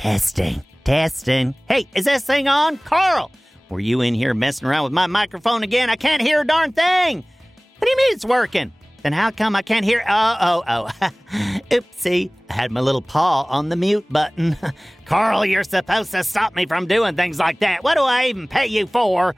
Testing, testing. Hey, is this thing on? Carl, were you in here messing around with my microphone again? I can't hear a darn thing. What do you mean it's working? Then how come I can't hear? Uh, oh, oh, oh. Oopsie. I had my little paw on the mute button. Carl, you're supposed to stop me from doing things like that. What do I even pay you for?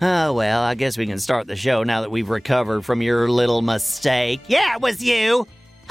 Oh, well, I guess we can start the show now that we've recovered from your little mistake. Yeah, it was you.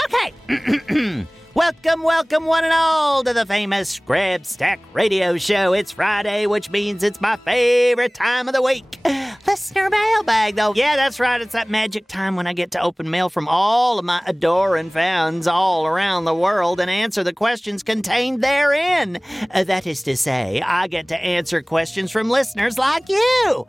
Okay. welcome, welcome, one and all, to the famous Grabstack Radio Show. It's Friday, which means it's my favorite time of the week. Listener mailbag, though. Yeah, that's right. It's that magic time when I get to open mail from all of my adoring fans all around the world and answer the questions contained therein. Uh, that is to say, I get to answer questions from listeners like you.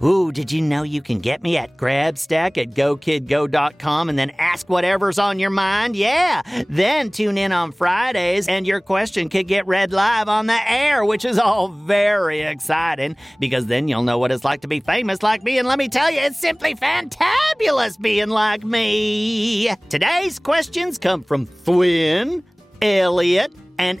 Ooh, did you know you can get me at GrabStack at GoKidGo.com and then ask whatever's on your mind? Yeah. Then tune in on Fridays and your question could get read live on the air, which is all very exciting because then you'll know what it's like to be famous like me. And let me tell you, it's simply fantabulous being like me. Today's questions come from Thwin, Elliot, and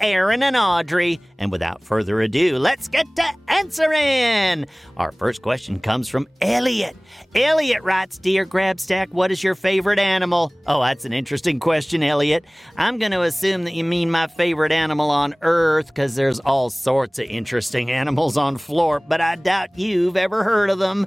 Aaron and Audrey. And without further ado, let's get to answering. Our first question comes from Elliot. Elliot writes Dear Grabstack, what is your favorite animal? Oh, that's an interesting question, Elliot. I'm going to assume that you mean my favorite animal on Earth because there's all sorts of interesting animals on Florp, but I doubt you've ever heard of them.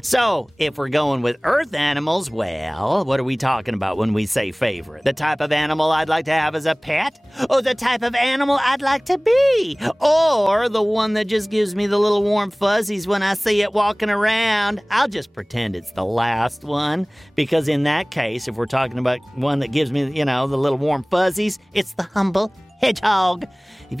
So, if we're going with Earth animals, well, what are we talking about when we say favorite? The type of animal I'd like to have as a pet? Oh, the type of animal I'd like to be? Or the one that just gives me the little warm fuzzies when I see it walking around? I'll just pretend it's the last one because, in that case, if we're talking about one that gives me, you know, the little warm fuzzies, it's the humble hedgehog. Have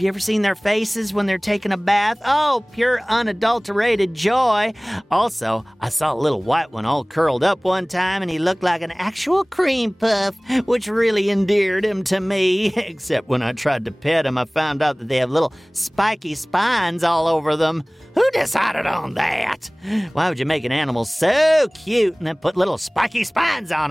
you ever seen their faces when they're taking a bath? Oh, pure unadulterated joy. Also, I saw a little white one all curled up one time and he looked like an actual cream puff, which really endeared him to me. Except when I tried to pet him, I found out that they have little spiky spines all over them. Who decided on that? Why would you make an animal so cute and then put little spiky spines on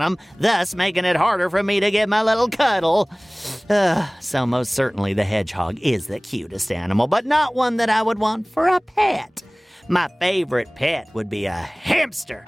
them, thus making it harder for me to get my little cuddle? Uh, so, most certainly, the hedgehog is the cutest animal, but not one that I would want for a pet. My favorite pet would be a hamster.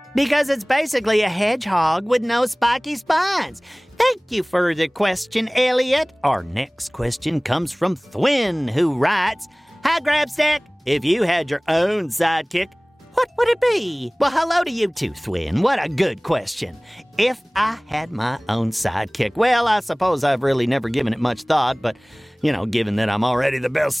Because it's basically a hedgehog with no spiky spines. Thank you for the question, Elliot. Our next question comes from Thwin, who writes Hi, Grabstack. If you had your own sidekick, what would it be? Well, hello to you too, Thwin. What a good question. If I had my own sidekick, well, I suppose I've really never given it much thought, but you know, given that I'm already the best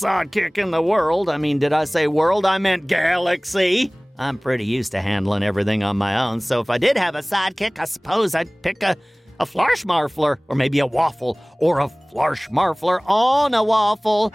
sidekick in the world, I mean, did I say world? I meant galaxy. I'm pretty used to handling everything on my own, so if I did have a sidekick, I suppose I'd pick a, a Flarschmarfler, or maybe a waffle, or a Flarschmarfler on a waffle.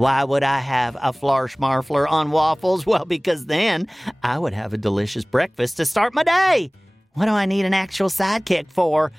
Why would I have a Flarschmarfler on waffles? Well, because then I would have a delicious breakfast to start my day. What do I need an actual sidekick for?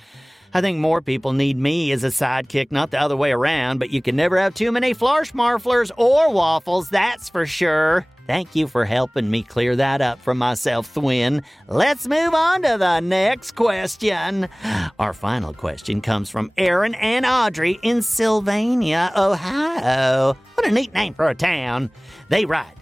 I think more people need me as a sidekick, not the other way around, but you can never have too many Flarschmarflers or waffles, that's for sure. Thank you for helping me clear that up for myself, Thwin. Let's move on to the next question. Our final question comes from Aaron and Audrey in Sylvania, Ohio. What a neat name for a town. They write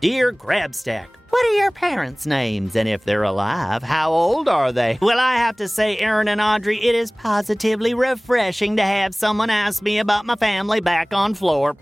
Dear Grabstack, what are your parents' names? And if they're alive, how old are they? Well, I have to say, Aaron and Audrey, it is positively refreshing to have someone ask me about my family back on Florp.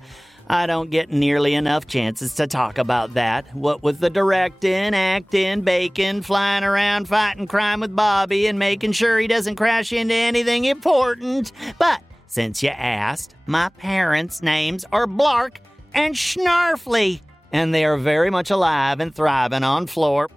I don't get nearly enough chances to talk about that. What with the directing, acting, baking, flying around fighting crime with Bobby, and making sure he doesn't crash into anything important. But since you asked, my parents' names are Blark and Schnarfly, and they are very much alive and thriving on Florp.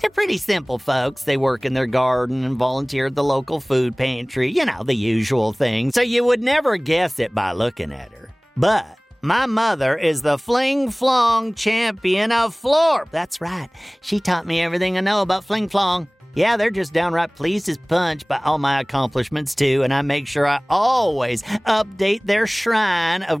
They're pretty simple folks. They work in their garden and volunteer at the local food pantry. You know, the usual thing. So you would never guess it by looking at her. But my mother is the fling flong champion of Florp. That's right. She taught me everything I know about fling flong. Yeah, they're just downright pleased as punch by all my accomplishments, too, and I make sure I always update their shrine of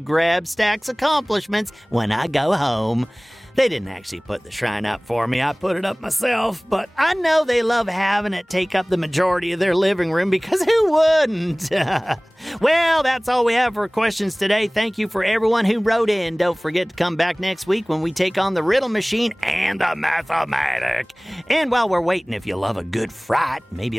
Grabstack's accomplishments when I go home. They didn't actually put the shrine up for me. I put it up myself, but I know they love having it take up the majority of their living room because who wouldn't? well, that's all we have for questions today. Thank you for everyone who wrote in. Don't forget to come back next week when we take on the riddle machine and the mathematic. And while we're waiting, if you love a good fright, maybe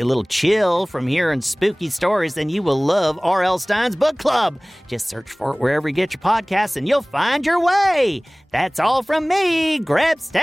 a little chill from hearing spooky stories, then you will love R.L. Stine's Book Club. Just search for it wherever you get your podcasts and you'll find your way. That's all from me. Grabstack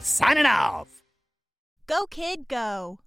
signing off. Go, kid, go.